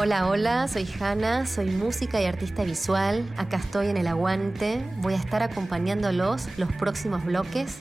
Hola, hola, soy Hanna, soy música y artista visual. Acá estoy en el aguante. Voy a estar acompañándolos los próximos bloques.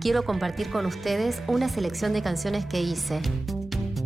Quiero compartir con ustedes una selección de canciones que hice.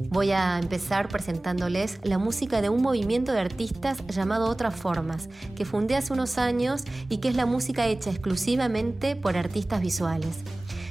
Voy a empezar presentándoles la música de un movimiento de artistas llamado Otras Formas, que fundé hace unos años y que es la música hecha exclusivamente por artistas visuales.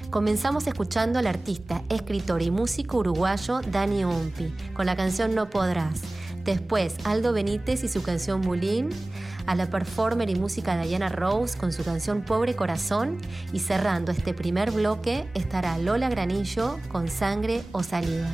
Comenzamos escuchando al artista, escritor y músico uruguayo Dani Umpi, con la canción No Podrás. Después, Aldo Benítez y su canción Bulín, a la performer y música Diana Rose con su canción Pobre Corazón y cerrando este primer bloque estará Lola Granillo con Sangre o Saliva.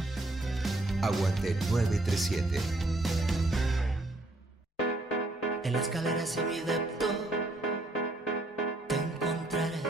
Aguante 937. En la escalera sin mi depto te encontraré.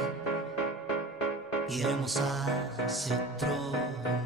Iremos hacia otro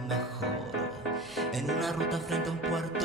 mejor. En una ruta frente a un puerto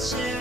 el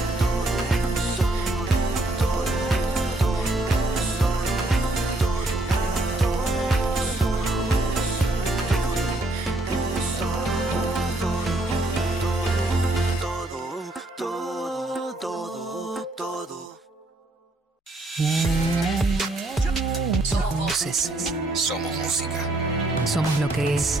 lo que es.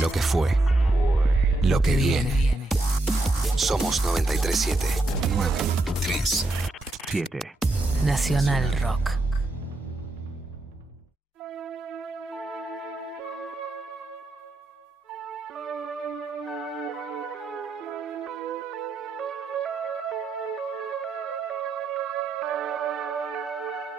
Lo que fue. Lo que viene. Somos 937. 937. Nacional Rock.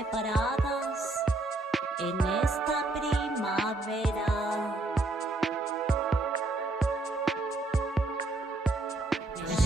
Separadas en esta primavera.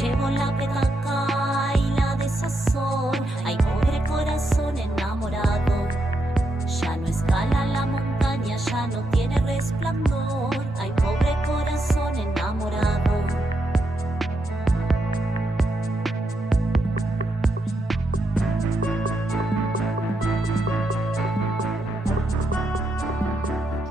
Llevo la petaca y la desazón. Ay, pobre corazón enamorado. Ya no escala la montaña, ya no tiene resplandor.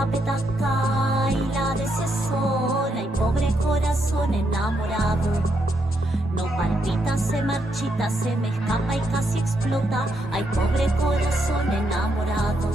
La petaca y la desazón. Ay, pobre corazón enamorado. No palpita, se marchita, se me escapa y casi explota. Ay, pobre corazón enamorado.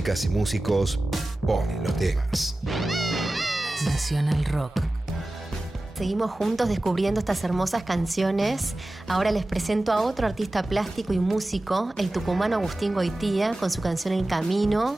Músicas y músicos ponen los temas. Nacional Rock. Seguimos juntos descubriendo estas hermosas canciones. Ahora les presento a otro artista plástico y músico, el tucumano Agustín Goitía, con su canción El Camino.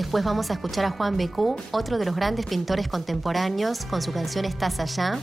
Después vamos a escuchar a Juan Becú, otro de los grandes pintores contemporáneos, con su canción Estás allá.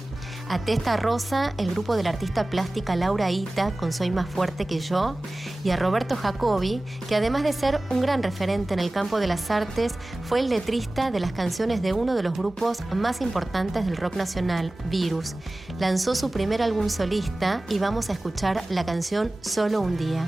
A Testa Rosa, el grupo de la artista plástica Laura Ita, con Soy más fuerte que yo. Y a Roberto Jacobi, que además de ser un gran referente en el campo de las artes, fue el letrista de las canciones de uno de los grupos más importantes del rock nacional, Virus. Lanzó su primer álbum solista y vamos a escuchar la canción Solo un día.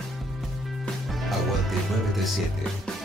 Aguante 937.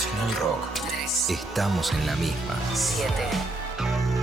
Nacional Rock. Estamos en la misma. 7.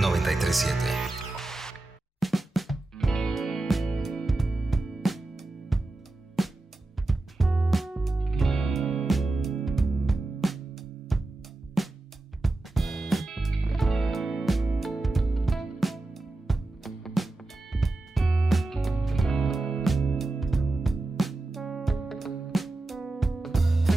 937.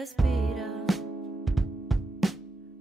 respira.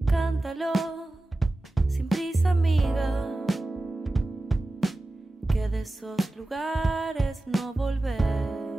Cántalo sin prisa, amiga. Que de esos lugares no volver.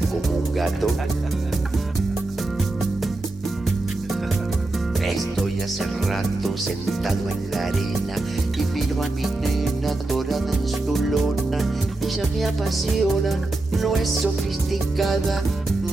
Como un gato. Estoy hace rato sentado en la arena y miro a mi nena dorada en su lona. Ella me apasiona, no es sofisticada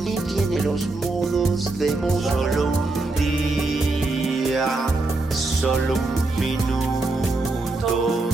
ni tiene los modos de moda. Solo un día, solo un minuto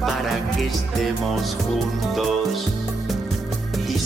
para que estemos juntos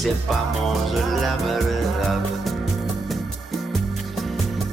sepamos la verdad.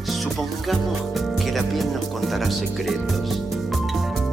Supongamos que la piel nos contará secretos,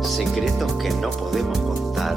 secretos que no podemos contar.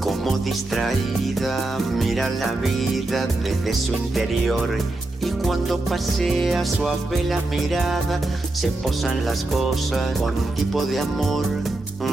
Como distraída mira la vida desde su interior y cuando pasea suave la mirada se posan las cosas con un tipo de amor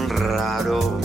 raro.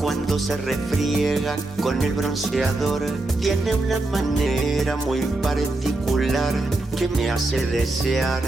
Cuando se refriega con el bronceador tiene una manera muy particular que me hace desear,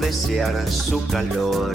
desear su calor.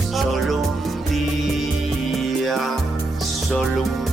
Solo un día, solo un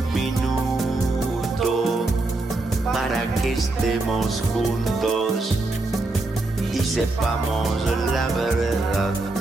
para que estemos juntos y sepamos la verdad.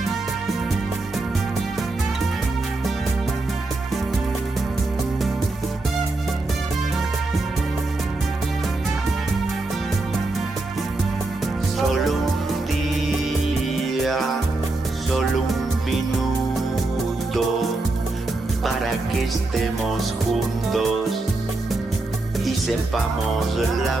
Y sepamos la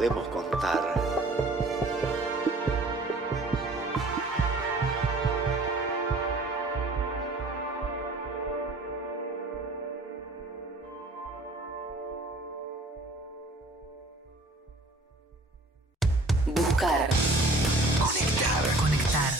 podemos contar. Buscar. Conectar. Conectar.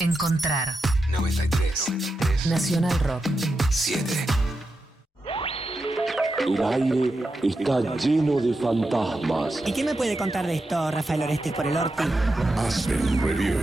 Encontrar. 93. Nacional Rock. 7. El aire está lleno de fantasmas. ¿Y qué me puede contar de esto, Rafael Orestes por el Orti? Aspen Review.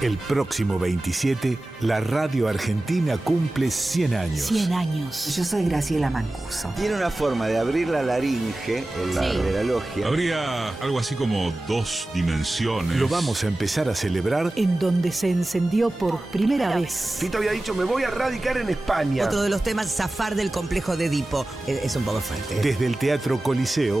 El próximo 27, la radio argentina cumple 100 años. 100 años. Yo soy Graciela Mancuso. Tiene una forma de abrir la laringe en la, Sí. de la logia. Habría algo así como dos dimensiones. Lo vamos a empezar a celebrar En donde se encendió por primera vez. Fito había dicho, me voy a radicar en España. Otro de los temas, zafar del complejo de Edipo. Es, es un poco fuerte. desde el Teatro Coliseo.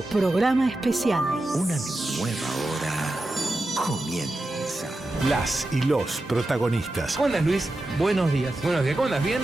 Programa especial. Una nueva hora comienza. Las y los protagonistas. ¿Cómo andas, Luis? Buenos días. Buenos días. ¿Cómo andas? ¿Bien?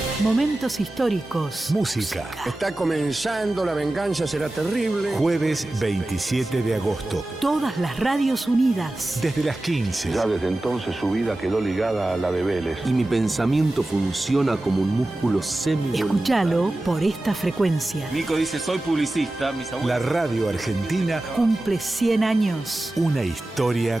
Momentos históricos. Música. Está comenzando, la venganza será terrible. Jueves 27 de agosto. Todas las radios unidas. Desde las 15. Ya desde entonces su vida quedó ligada a la de Vélez. Y mi pensamiento funciona como un músculo semi Escúchalo por esta frecuencia. Nico dice, soy publicista, mis abuelos. La radio argentina, Cumple 100 años. una historia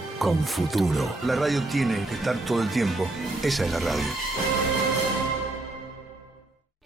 con, futuro. La radio tiene que estar todo el tiempo. Esa es la radio.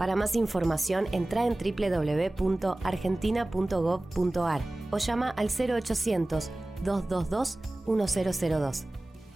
Para más información, entra en www.argentina.gov.ar o llama al 0800-222-1002.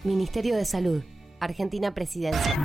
Ministerio de Salud, Argentina Presidencia.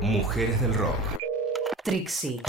Mujeres del rock. Trixie.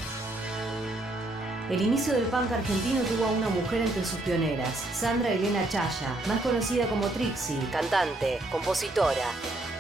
El inicio del punk argentino tuvo a una mujer entre sus pioneras, Sandra Elena Chaya, más conocida como Trixie, Cantante, compositora.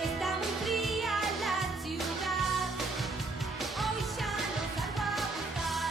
Está muy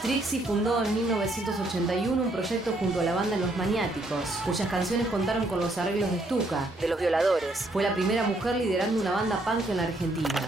Trixie fundó en 1981 un proyecto junto a la banda Los Maniáticos, cuyas canciones contaron con los arreglos de Stuka. De los violadores. Fue la primera mujer liderando una banda punk en la Argentina.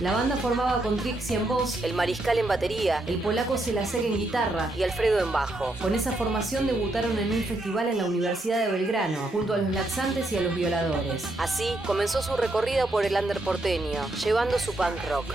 La banda formaba con Trixie en voz, El mariscal en batería el polaco Selasek en guitarra. y Alfredo en bajo. Con esa formación debutaron en un festival en la Universidad de Belgrano, junto a los laxantes y a los violadores. Así comenzó su recorrido por el under porteño, llevando su punk rock.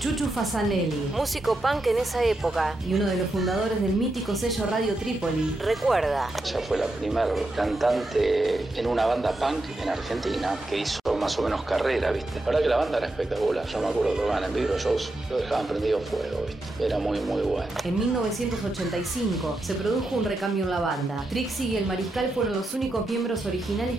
Chuchu Fasanelli, Músico punk en esa época. y uno de los fundadores del mítico sello Radio Trípoli, Recuerda, Ella fue la primera cantante en una banda punk en Argentina que hizo más o menos carrera, ¿viste? La verdad que la banda era espectacular. Yo me acuerdo que tocaban en vivo shows, lo dejaban prendido fuego, ¿viste? Era muy, muy bueno. En 1985 se produjo un recambio en la banda. Trixie y el Mariscal fueron los únicos miembros originales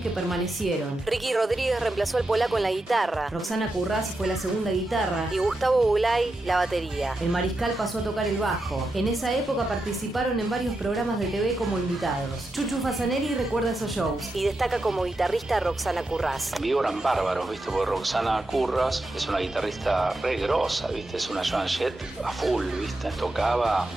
que permanecieron. Ricky Rodríguez reemplazó al polaco en la guitarra Roxana Curraz fue la segunda guitarra y Gustavo Bulay la batería. El Mariscal pasó a tocar el bajo. En esa época participaron en varios programas de TV como invitados. Chuchu Fasanelli recuerda esos shows. Y destaca como guitarrista a Roxana Curraz. En vivo eran bárbaros, ¿viste? Porque Roxana Curras es una guitarrista re grosa, ¿viste? Es una Joan Jett a full, ¿viste? Tocaba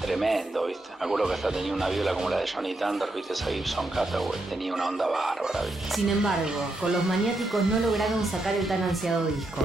tremendo, ¿viste? Me acuerdo que hasta tenía una viola como la de Johnny Thunder, ¿viste? Esa Gibson Cataway. Tenía una onda bárbara, ¿viste? Sin embargo, con los maniáticos no lograron sacar el tan ansiado disco.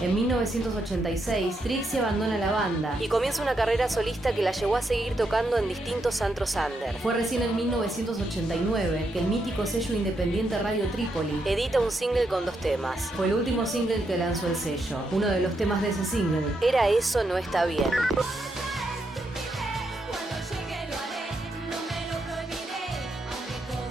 En 1986, Trixie abandona la banda. Y comienza una carrera solista que la llevó a seguir tocando en distintos antros under. Fue recién en 1989 que el mítico sello independiente Radio Trípoli Edita un single con dos temas. fue el último single que lanzó el sello. Uno de los temas de ese single Era eso no está bien.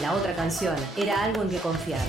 La otra canción era algo en que confiar.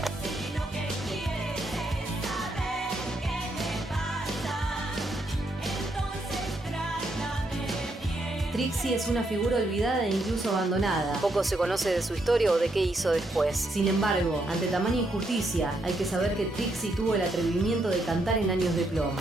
Trixie es una figura olvidada e incluso abandonada. Poco se conoce de su historia o de qué hizo después. Sin embargo, ante tamaña injusticia, hay que saber que Trixie tuvo el atrevimiento de cantar en años de plomo.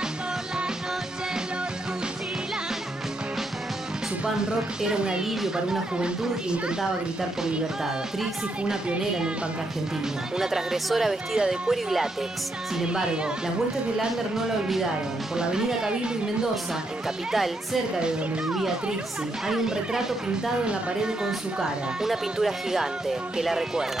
Era un alivio para una juventud que intentaba gritar por libertad. Trixie fue una pionera en el punk argentino. Una transgresora vestida de cuero y látex. Sin embargo, las huestes de Lander no la olvidaron. Por la avenida Cabildo y Mendoza, En Capital, cerca de donde vivía Trixie, hay un retrato pintado en la pared con su cara. una pintura gigante que la recuerda.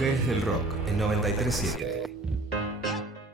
Mujeres del Rock en 937.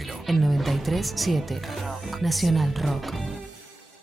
D'Angelo. En 93.7 Rock. Nacional Rock.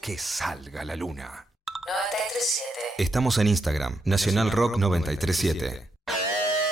Que salga la luna. 93.7. Estamos en Instagram, Nacional Rock 937.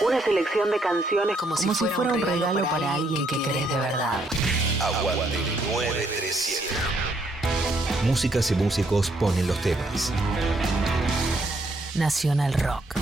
Una selección de canciones como, si, fuera, un regalo para alguien que querés de verdad. Aguante 937. Músicas y músicos ponen los temas. Nacional Rock.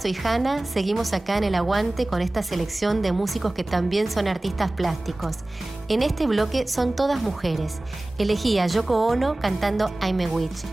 Soy Hanna, seguimos acá en el aguante con esta selección de músicos que también son artistas plásticos. En este bloque son todas mujeres. Elegí a Yoko Ono cantando I'm a Witch,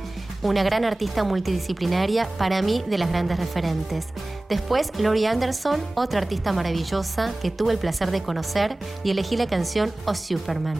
una gran artista multidisciplinaria, para mí de las grandes referentes. Después Laurie Anderson, otra artista maravillosa que tuve el placer de conocer y elegí la canción O Superman.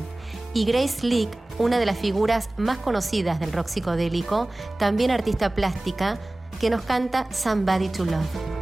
Y Grace Leak, una de las figuras más conocidas del rock psicodélico, también artista plástica, que nos canta Somebody to Love.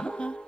uh-huh.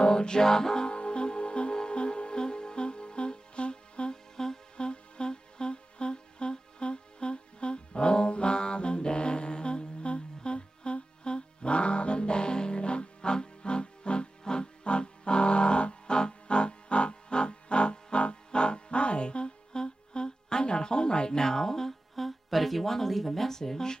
I'm not uh-huh, home right uh-huh, now, uh-huh, but if you want to leave a message,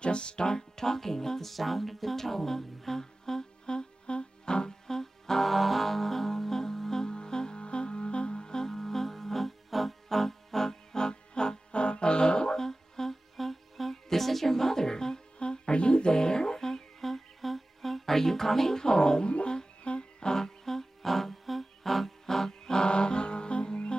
just start talking at the sound of the tone.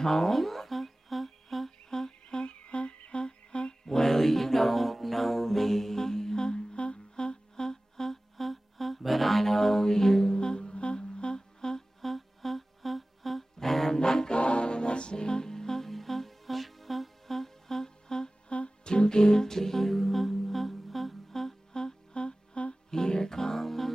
home.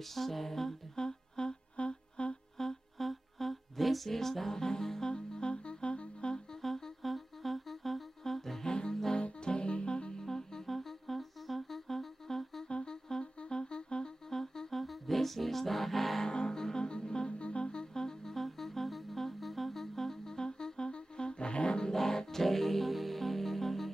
This is the hand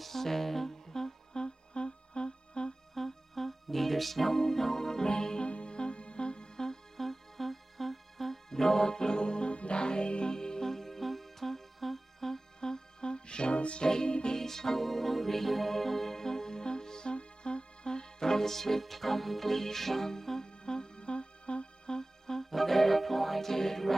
said. Neither snow nor rain.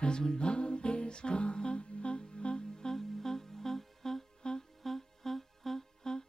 Cause when love is gone,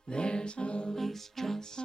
there's always justice.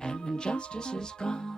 And when justice is gone,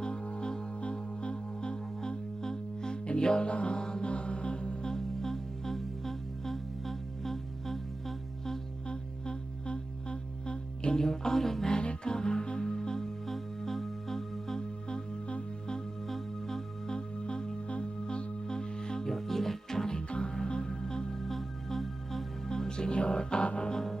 In your arms.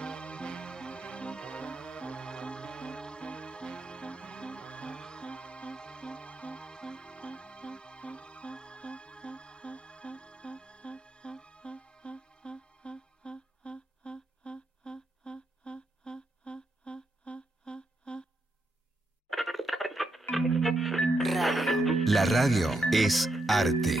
La radio es arte.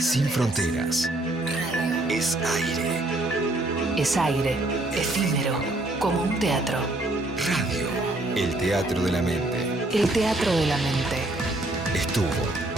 Sin fronteras. Es aire. Es aire, efímero, como un teatro. Radio. El teatro de la mente. El teatro de la mente. Estuvo.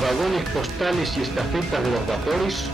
Vagones postales y estafetas de los vapores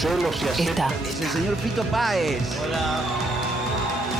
solo se aceptan. Es el señor Pito Páez. Hola.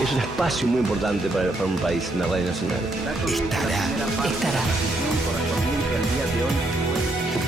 Es un espacio muy importante para, para un país, la Radio Nacional. Estará. Estará.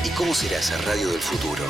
¿Y cómo será esa radio del futuro?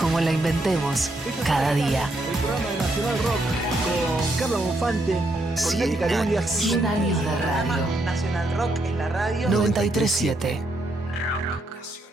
Como la inventemos cada día. El programa de Nacional Rock con Carlos Bonfante, con Cien Nati Carulias. 100 años de radio. Nacional Rock en la radio. 937.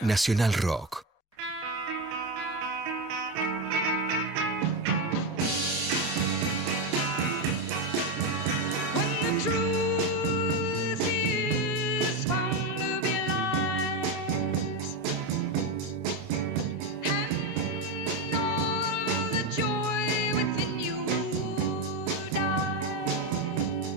Nacional Rock.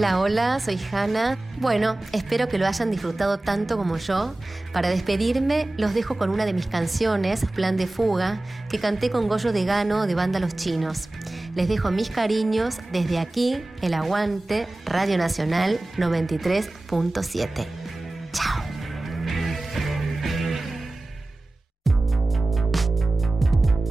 Hola, hola, soy Hanna. Bueno, espero que lo hayan disfrutado tanto como yo. Para despedirme, los dejo con una de mis canciones, Plan de Fuga, que canté con Goyo de Gano de Banda Los Chinos. Les dejo mis cariños desde aquí, El Aguante, Radio Nacional 93.7.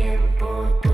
tiempo.